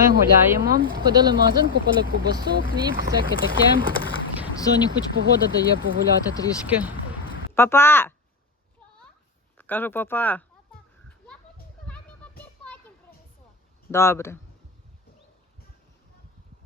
Ми гуляємо. Ходили в магазин, купили кубасу, хліб, всяке таке. Сьогодні хоч погода дає погуляти трішки. Папа! Кажу папа. Я потім папір потім принесу. Добре.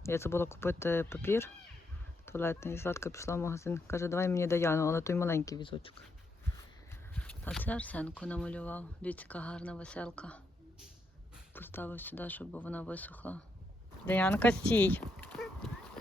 Я забула купити папір туалетний. Златка пішла в магазин. Каже, давай мені Даяну, але той маленький візочок. А це Арсенко намалював. Дивіться, яка гарна веселка. Поставив сюди, щоб вона висохла. Даянка, стій.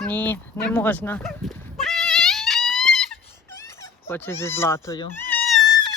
Ні, не можна. Хоче зі златою.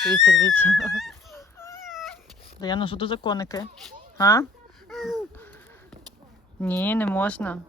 Дивіться, дивіться. Даяна, що то за коники? А? Ні, не можна.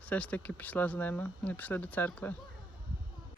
Все ж таки пішла з ними. Не пішли до церкви.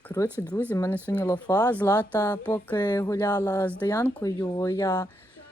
Коротше, друзі, в мене сьогодні лофа. Злата, поки гуляла з Даянкою, я.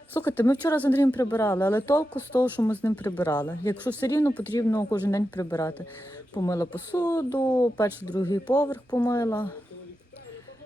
Слухайте, ми вчора з Андрієм прибирали, але толку з того, що ми з ним прибирали. Якщо все рівно потрібно кожен день прибирати. Помила посуду, перший другий поверх помила.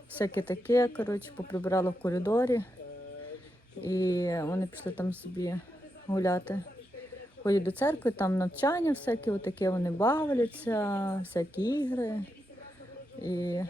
Всяке таке, коротше, поприбирала в коридорі. І вони пішли там собі гуляти. Ходять до церкви, там навчання всяке, отаке вони бавляться, всякі ігри. І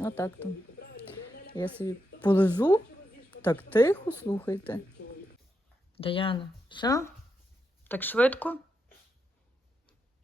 отак там. Я собі полежу, так тихо, слухайте. Даяна, все? Так швидко?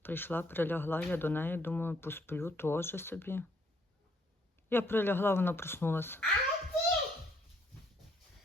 Прийшла, прилягла, я до неї, думаю, посплю теж собі. Я прилягла, вона проснулася.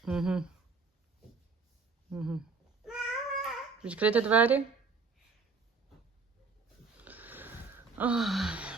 Угу. Угу. Відкрити двері. Ай.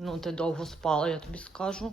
Ну, ти довго спала, я тобі скажу.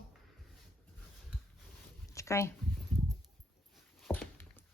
Чекай.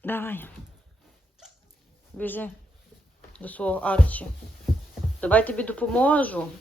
Давай. Біжи до свого Арчі. Давай тобі допоможу.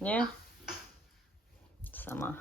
Ні? Сама.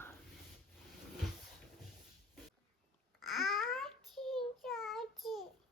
Аті,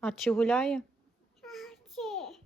А чи гуляє? аті.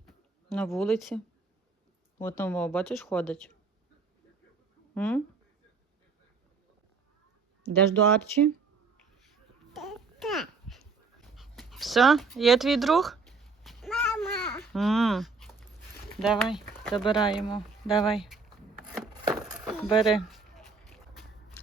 На вулиці. От там, бачиш, ходить. М? Йдеш до Арчі? Так, Все, є твій друг? мама. М. Давай, забираємо. Давай. Бери.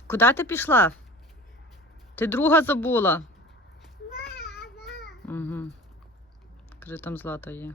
Куди ти пішла? Ти друга забула. Угу. Каже, там злата є.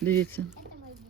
Дивіться,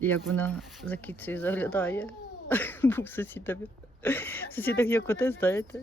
як вона за кіцею заглядає. Був сусідами. В сусідах є коти, знаєте?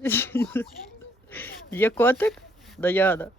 Є котик? Даяна.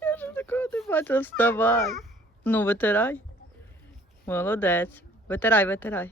Я ж такого не бачила. Вставай. Ну, витирай. Молодець. Витирай, витирай.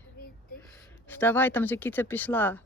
Вставай, там же кіця пішла.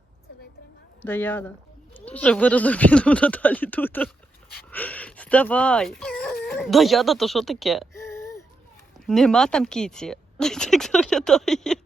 Даяна. Що виразу піду Наталі тут. Вставай. Даяна, то що таке? Нема там кіці. Так заглядає.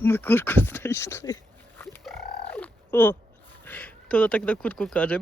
Ми курку знайшли. О, то вона так на курку каже.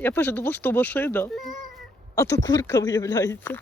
Я перше думала, що машина, а то курка виявляється.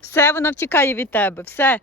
Все, вона втікає від тебе. Все.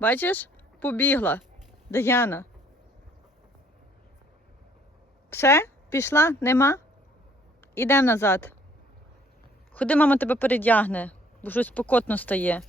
Бачиш? Побігла. Даяна. Все? Пішла? Нема? Ідемо назад. Ходи, мама тебе передягне, бо щось покотно стає.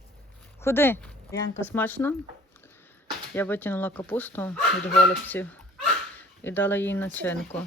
Ходи. Янка, смачно? Я витягнула капусту від голубців і дала їй начинку.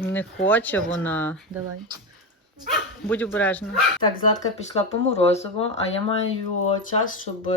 Не хоче вона. Давай. Будь обережна. Так, Златка пішла по морозиво, а я маю час, щоб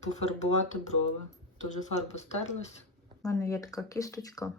пофарбувати брови. То вже фарба стерлась. У мене є така кісточка,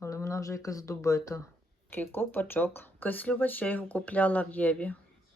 але вона вже якась добита. Такий ковпачок. Кислювач я його купляла в Єві.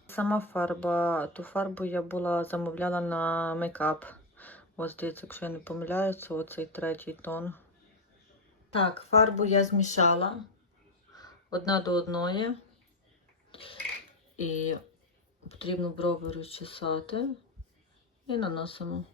Сама фарба, ту фарбу я була замовляла на мейкап. Ось здається, якщо я не помиляюся, оцей третій тон. Так, фарбу я змішала одна до одної. І потрібно брови розчесати. І наносимо.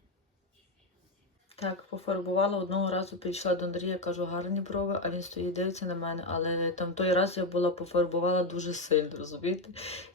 Так, пофарбувала одного разу, підійшла до Андрія, кажу, гарні брови, а він стоїть, дивиться на мене. Але там той раз я була пофарбувала дуже сильно, розумієте?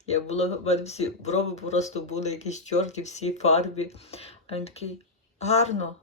Я була, в мене всі брови просто були якісь чорті, всі фарбі. А він такий, гарно,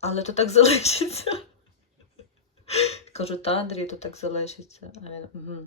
але то так залишиться. Кажу, та Андрій, то так залишиться. А він угу.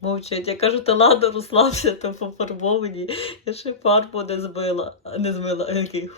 мовчить. Я кажу, та ладно, розслабся, там пофарбовані. Я ще фарбу не змила, не змила, а я такий.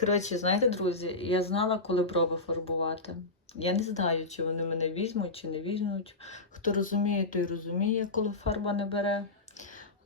Коротше, знаєте, друзі, я знала, коли брови фарбувати. Я не знаю, чи вони мене візьмуть, чи не візьмуть. Хто розуміє, той розуміє, коли фарба не бере.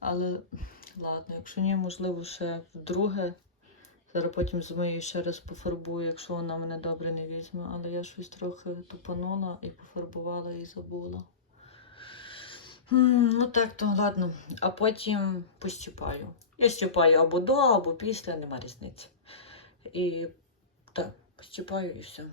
Але ладно, якщо ні, можливо, ще вдруге. Зараз потім змию ще раз пофарбую, якщо вона мене добре не візьме. Але я щось трохи тупанула і пофарбувала і забула. Ну так, то ладно. А потім постіпаю. Я стіпаю або до, або після, нема різниці. І так, постіпаю і все.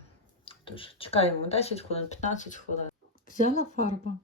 Тож, чекаємо 10 хвилин, 15 хвилин. Взяла фарба.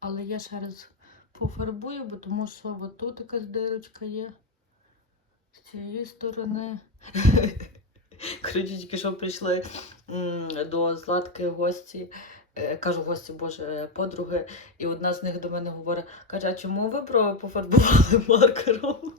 Але я ще раз пофарбую, бо тому що тут якась дирочка є. З цієї сторони. Коротше, тільки що прийшли до Златки гості. Е, Кажу гості, боже, подруги, і одна з них до мене говорить, каже, а чому ви брови пофарбували маркером?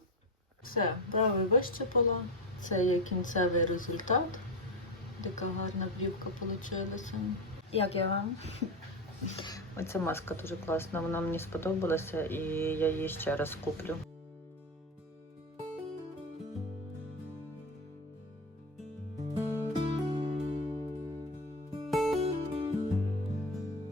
Все, брови вищепала. Це є кінцевий результат. Така гарна брівка вийшла. Як я вам? Оця маска дуже класна, вона мені сподобалася і я її ще раз куплю.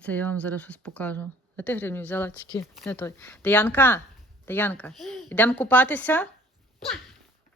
Дивіться, я вам зараз щось покажу. А ти гривню взяла тільки не той. Даянка, Даянка, йдемо купатися?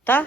Так?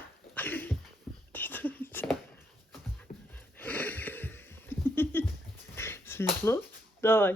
Світло? Давай.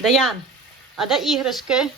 Даян, а де іграшки?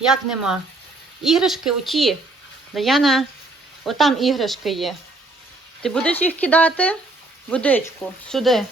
Як нема? Іграшки у ті. Даяна, отам іграшки є. Ти будеш їх кидати? Водичку, сюди.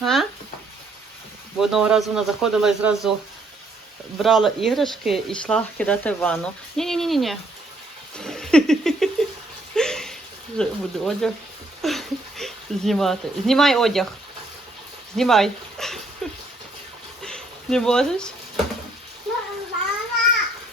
А? Бо одного разу вона заходила і зразу брала іграшки і йшла кидати в ванну. Ні-ні-ні-ні. Буде одяг знімати. Знімай одяг. Знімай. Не можеш?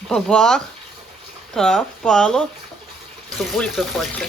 Бабах. Так, впало. Тубулька хоче.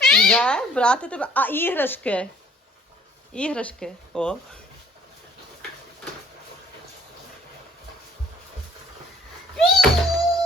Вже брати тебе. А іграшки. Іграшки. О.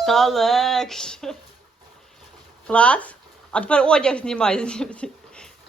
Та легше. Клас. А тепер одяг знімай.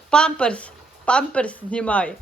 Памперс. Памперс знімай.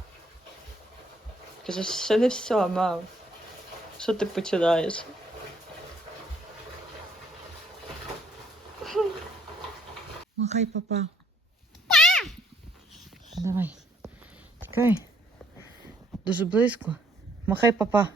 Каже, ще не все, мам. Що ти починаєш? Махай, папа. Давай. Тікай. Дуже близько. Махай, папа.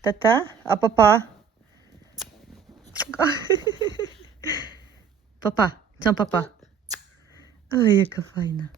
Та-та. А папа? Папа. Цьом папа. Ой, яка файна.